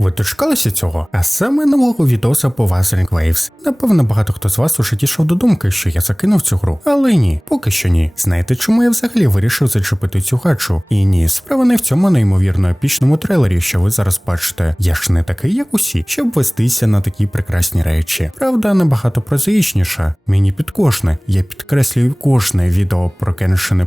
Ви дочекалися цього? А саме нового відоса по Wuthering Waves. Напевно, багато хто з вас уже дійшов до думки, що я закинув цю гру. Але ні, поки що ні. Знаєте, чому я взагалі вирішив зачепити цю гачу? І ні, справа не в цьому неймовірно епічному трейлері, що ви зараз бачите. Я ж не такий, як усі, щоб вестися на такі прекрасні речі. Правда, набагато прозаїчніша. Мені під кожне, я підкреслюю кожне відео про Genshin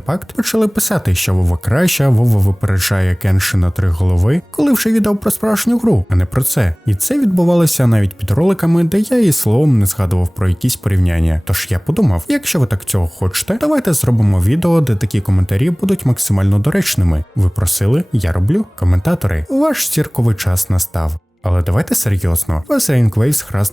Impact почали писати, що Вова краща, Вова випереджає Genshin на три голови, коли вже відео про справжню гру, а не про це. І це відбувалося навіть під роликами, де я і словом не згадував про якісь порівняння. Тож я подумав, якщо ви так цього хочете, давайте зробимо відео, де такі коментарі будуть максимально доречними. Ви просили, я роблю. Коментатори, ваш зірковий час настав. Але давайте серйозно. Wuthering Waves гра з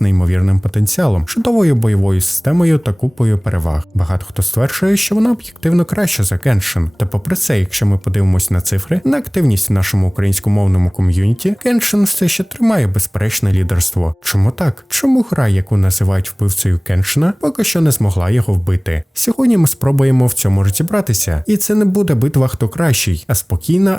неймовірним потенціалом, чудовою бойовою системою та купою переваг. Багато хто стверджує, що вона об'єктивно краща за Genshin. Та попри це, якщо ми подивимось на цифри, на активність в нашому українськомовному ком'юніті, Genshin все ще тримає безперечне лідерство. Чому так? Чому гра, яку називають вбивцею Кеншина, поки що не змогла його вбити? Сьогодні ми спробуємо в цьому розібратися, і це не буде битва хто кращий, а спокійна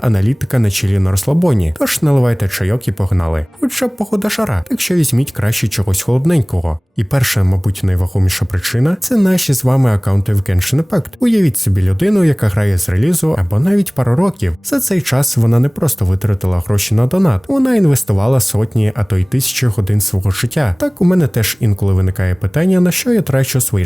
аналітика на чилі на розслабоні. Тож наливайте чайок і погнали. Хоча б погода жара, так що візьміть краще чогось холодненького. І перша, мабуть, найвагоміша причина це наші з вами аккаунти в Genshin Impact. Уявіть собі людину, яка грає з релізу або навіть пару років. За цей час вона не просто витратила гроші на донат, вона інвестувала сотні, а то й тисячі годин свого життя. Так у мене теж інколи виникає питання, на що я трачу своє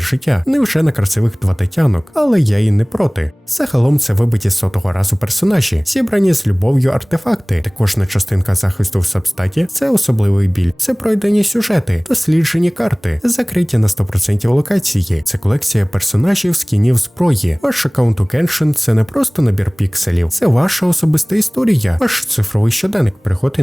життя. Не вже на красивих два тетянок, але я і не проти. Загалом це вибиті сотого разу персонажі, зібрані з любов'ю артефакти. Також на частинка захисту в сабстаті це особливий біль, це пройдені сюжети, досліджені карти, закриті на 100% локації. Це колекція персонажів, скінів зброї. Ваш аккаунт у Genshin – це не просто набір пікселів, це ваша особиста історія, ваш цифровий щоденник пригод і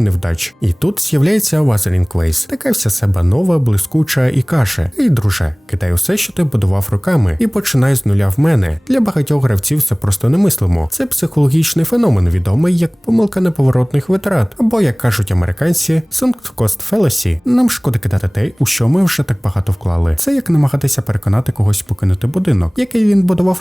невдач. І тут з'являється Wuthering Waves, така вся себе нова, блискуча і каже: Ей, друже, кидай усе, що ти будував руками, і починай з нуля в мене. Для багатьох гравців це просто немислимо. Це психологічний феномен, відомий як помилка неповоротних витрат, або як кажуть американці, sunk cost fallacy. Нам шкода кидати те, у що ми вже так багато вклали. Це як намагатися переконати когось покинути будинок, який він будував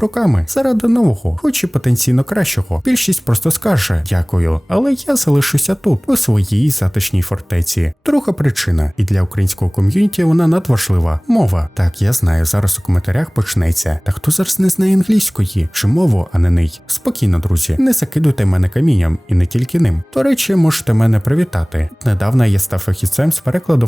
руками, заради нового, хоч і потенційно кращого. Більшість просто скаже дякую, але я залишуся тут, у своїй затишній фортеці. Друга причина, і для українського ком'юніті вона надважлива. Мова. Так, я знаю, зараз у коментарях почнеться. Та хто зараз не знає англійської чи мову, а не ней? Спокійно, друзі, не закидуйте мене камінням, і не тільки ним. До речі, можете мене привітати. Недавно я став фахівцем з перекладу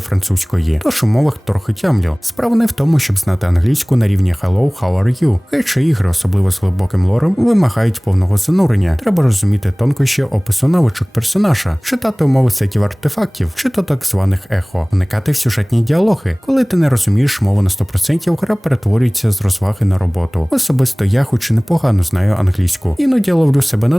французької, тож у мовах трохи тямлю. Справа не в тому, щоб знати англійську на рівні Hello, how are you? Хай ігри, особливо з глибоким лором, вимагають повного занурення. Треба розуміти тонкощі опису навичок персонажа, читати умови сетів артефактів, чи то так званих ехо, вникати в сюжетні діалоги. Коли ти не розумієш мову на 100%, гра перетворюється з розваги на роботу. Особисто я, хоч і непогано знаю англійську, іноді ловлю себе на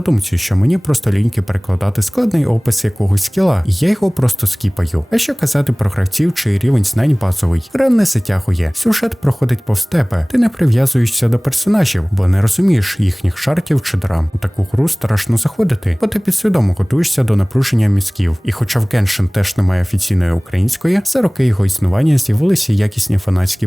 думці, що мені просто ліньки перекладати складний опис якогось скіла, я його просто скіпаю. А що казати про гравців, чий рівень знань базовий? Гра не затягує, сюжет проходить повз тебе, ти не прив'язуєшся до персонажів, бо не розумієш їхніх шартів чи драм. У таку гру страшно заходити, бо ти підсвідомо готуєшся до напруження мізків. І хоча в Genshin теж немає офіційної української, за роки його існування з'явилися якісні фанатські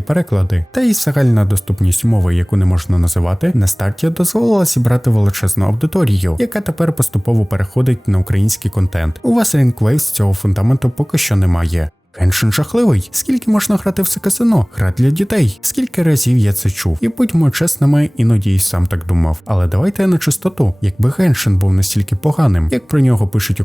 переклади. Та й загальна доступність мови, яку не можна називати, на старті дозволила зібрати величезну аудиторію, яка тепер поступово переходить на український контент. У Wuthering Waves цього фундаменту поки що немає. Геншин жахливий. Скільки можна грати в це казино? Гра для дітей. Скільки разів я це чув? І будьмо чесними, іноді й сам так думав. Але давайте на чистоту. Якби Геншин був настільки поганим, як про нього пишуть у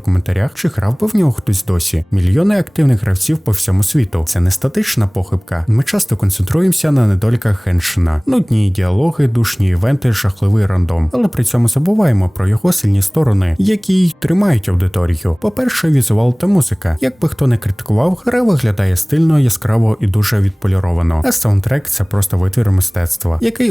коментарях, чи грав би в нього хтось досі. Мільйони активних гравців по всьому світу. Це не статична похибка. Ми часто концентруємося на недоліках Геншина. Нудні діалоги, душні івенти, жахливий рандом. Але при цьому забуваємо про його сильні сторони, які й тримають аудиторію. По-перше, візуал та музика. Якби хто не критикував, гра виглядає стильно, яскраво і дуже відполіровано. А саундтрек це просто витвір мистецтва, який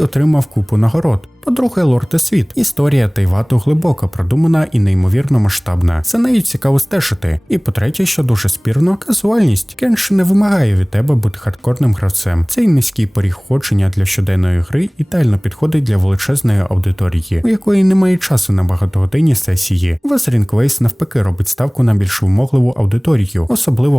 отримав купу нагород. По-друге, лор та світ. Історія Тайвату глибоко продумана і неймовірно масштабна. Це нею цікаво стежити. І по-третє, що дуже спірно, казуальність. Кенш не вимагає від тебе бути хардкорним гравцем. Цей низький поріг ходження для щоденної гри ідеально підходить для величезної аудиторії, у якої немає часу на багатогодинні сесії. Wuthering Waves навпаки робить ставку на більш вимогливу аудиторію, особливо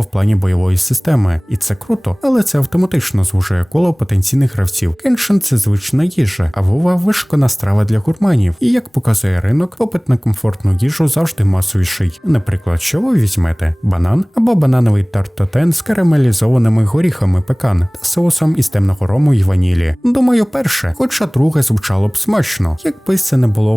в плані бойової системи. І це круто, але це автоматично звужує коло потенційних гравців. Кеншин це звична їжа, а Вова вишкола вишукана страва для гурманів, і як показує ринок, попит на комфортну їжу завжди масовіший. Наприклад, що ви візьмете? Банан або банановий тартотен з карамелізованими горіхами пекан та соусом із темного рому і ванілі. Думаю, перше, хоча друге звучало б смачно, якби це не було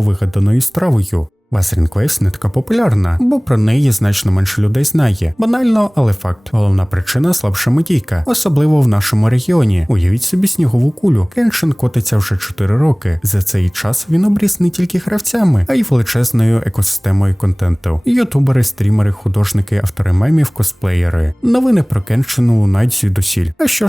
вигаданою стравою. Western Quest не така популярна, бо про неї значно менше людей знає. Банально, але факт. Головна причина слабша медійка, особливо в нашому регіоні. Уявіть собі снігову кулю. Кеншин котиться вже 4 роки. За цей час він обріс не тільки гравцями, а й величезною екосистемою контенту. Ютубери, стрімери, художники, автори мемів, косплеєри. Новини про Кеншину лунають звідусіль. А що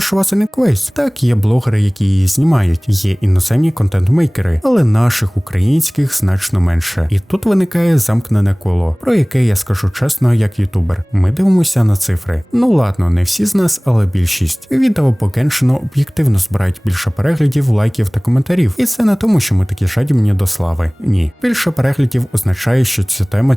ж Western Quest? Так, є блогери, які її знімають, є іноземні контент-мейкери, але наших українських значно менше. І тут виникає замкнене коло, про яке я скажу чесно, як ютубер. Ми дивимося на цифри. Ну ладно, не всі з нас, але більшість. Відео по Геншину об'єктивно збирають більше переглядів, лайків та коментарів. І це не тому, що ми такі жадібні до слави. Ні. Більше переглядів означає, що ця тема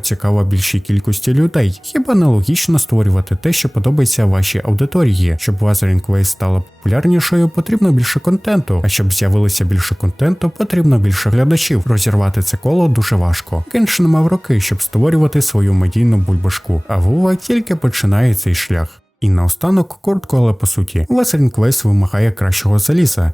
цікава більшій кількості людей. Хіба не логічно створювати те, що подобається вашій аудиторії, щоб Wuthering Waves стала популярнішою, потрібно більше контенту. А щоб з'явилося більше контенту, потрібно більше глядачів. Розірвати це коло дуже важко. Геншин мав роки, щоб створювати свою медійну бульбашку, а Вова тільки починає цей шлях. І наостанок, коротко, але по суті, Western Quest вимагає кращого заліза.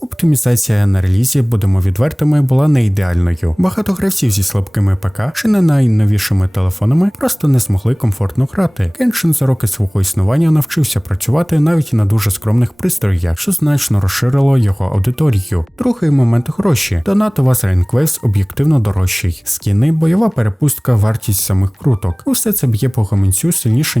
Оптимізація на релізі, будемо відвертими, була не ідеальною. Багато гравців зі слабкими ПК чи не найновішими телефонами просто не змогли комфортно грати. Кеншин за роки свого існування навчився працювати навіть на дуже скромних пристроях, що значно розширило його аудиторію. Другий момент гроші. Донат Western Quest об'єктивно дорожчий. Скіни, бойова перепустка, вартість самих круток. Усе це б'є по гаманцю сильніше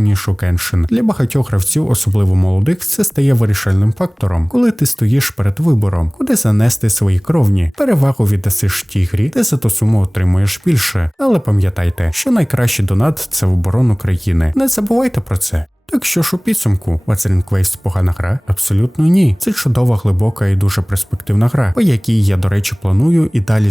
ніж у Кеншин. Для багатьох гравців особливо молодих, це стає вирішальним фактором, коли ти стоїш перед вибором, куди занести свої кровні. Перевагу віддасиш тій грі, де за ту суму отримуєш більше. Але пам'ятайте, що найкращий донат це в оборону країни. Не забувайте про це. Так що ж у підсумку, Western Quest погана гра? Абсолютно ні. Це чудова, глибока і дуже перспективна гра, по якій я, до речі, планую і далі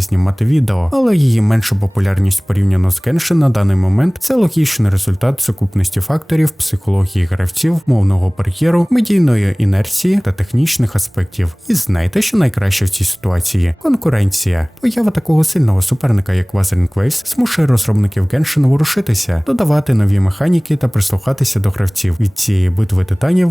знімати відео, але її менша популярність порівняно з Genshin на даний момент це логічний результат сукупності факторів, психології гравців, мовного бар'єру, медійної інерції та технічних аспектів. І знаєте, що найкраще в цій ситуації? Конкуренція. Поява такого сильного суперника, як Western Quest, змушує розробників Genshin ворушитися, додавати нові механіки та прислухатися до гравців. Від цієї битви титанів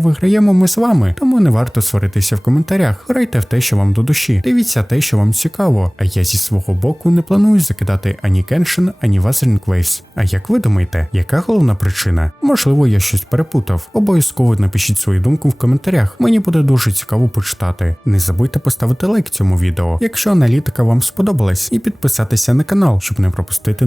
виграємо ми з вами, тому не варто сваритися в коментарях. Грайте в те, що вам до душі. Дивіться те, що вам цікаво. А я зі свого боку не планую закидати ані Kenshin, ані Waves. А як ви думаєте, яка головна причина? Можливо, я щось перепутав. Обов'язково напишіть свою думку в коментарях. Мені буде дуже цікаво почитати. Не забудьте поставити лайк цьому відео, якщо аналітика вам сподобалась, і підписатися на канал, щоб не пропустити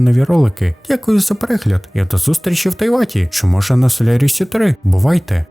нові ролики. Дякую за перегляд і до зустрічі в Тайваті, чи може на Солярісі 3. Бувайте!